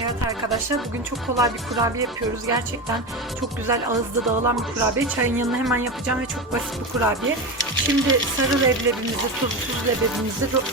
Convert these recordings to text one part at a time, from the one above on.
Evet arkadaşlar bugün çok kolay bir kurabiye yapıyoruz. Gerçekten çok güzel ağızda dağılan bir kurabiye. Çayın yanına hemen yapacağım ve çok basit bir kurabiye. Şimdi sarı leblebimizi, tuzsuz leblebimizi ro-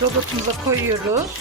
robotumuza koyuyoruz.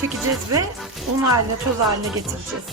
Çekeceğiz ve un haline, toz haline getireceğiz.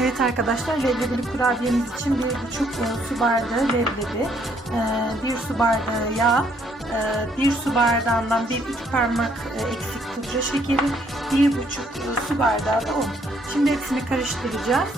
Evet arkadaşlar leblebili kurabiyemiz için bir buçuk e, su bardağı leblebi, e, bir su bardağı yağ, e, bir su bardağından bir iki parmak e, eksik pudra şekeri, bir buçuk e, su bardağı da un. Şimdi hepsini karıştıracağız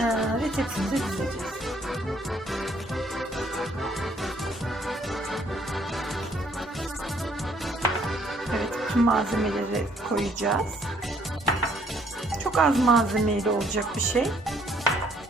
e, ve tepsimize dizeceğiz. Evet bütün malzemeleri koyacağız. Çok az malzemeyle olacak bir şey.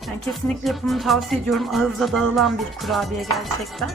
Yani kesinlikle yapımını tavsiye ediyorum. Ağızda dağılan bir kurabiye gerçekten.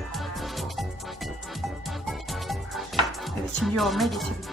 Evet şimdi yoğurmaya geçebiliriz.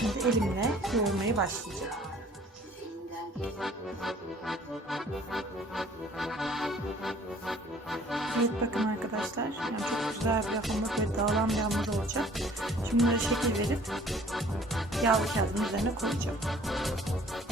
Şimdi elimle yoğurmaya başlayacağım. Evet bakın arkadaşlar yani çok güzel bir hamur ve dağılan bir hamur olacak. Şimdi bunları şekil verip yağlı kağıdın üzerine koyacağım.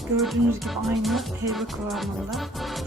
Gördüğünüz gibi aynı helva kıvamında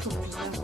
çok güzel.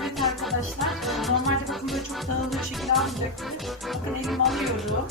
Evet arkadaşlar normalde bakın böyle çok dağılıyor şekil almayacaktır. Bakın elimi alıyorum.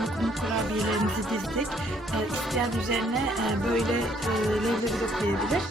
Lokum kurabiyelerimizi dizdik. Ee, isteyen üzerine e, böyle e, leblebi de koyabilir.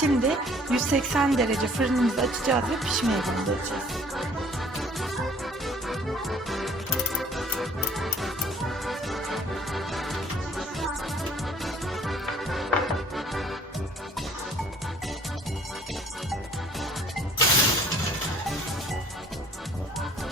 Şimdi 180 derece fırınımızı açacağız ve pişmeye göndereceğiz.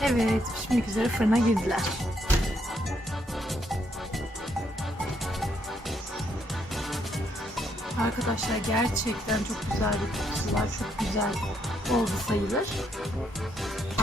Evet, pişmek üzere fırına girdiler. Arkadaşlar gerçekten çok güzel bir kokusu var. Çok güzel oldu sayılır.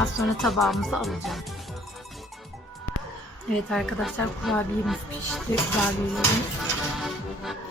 Az sonra tabağımıza alacağım. Evet arkadaşlar kurabiyemiz pişti. Kurabiyelerimiz.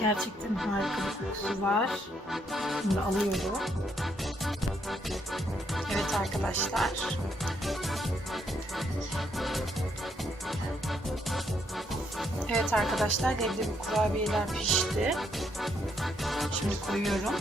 Gerçekten harika bir kokusu var. Şimdi alıyorum. Evet arkadaşlar. Evet arkadaşlar leblebi kurabiyeler pişti. Şimdi koyuyorum.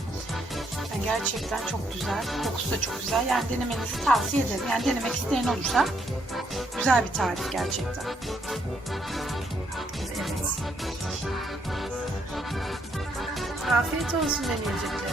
Yani gerçekten çok güzel. Kokusu da çok güzel. Yani denemenizi tavsiye ederim. Yani denemek isteyen olursa güzel bir tarif gerçekten. Evet. Afiyet olsun deneyecekler.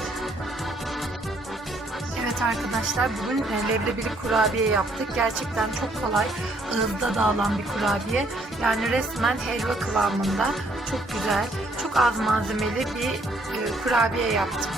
Evet arkadaşlar bugün e, leblebili kurabiye yaptık. Gerçekten çok kolay ağızda dağılan bir kurabiye. Yani resmen helva kıvamında çok güzel, çok az malzemeli bir e, kurabiye yaptım.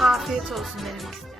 Afiyet olsun demek istedim.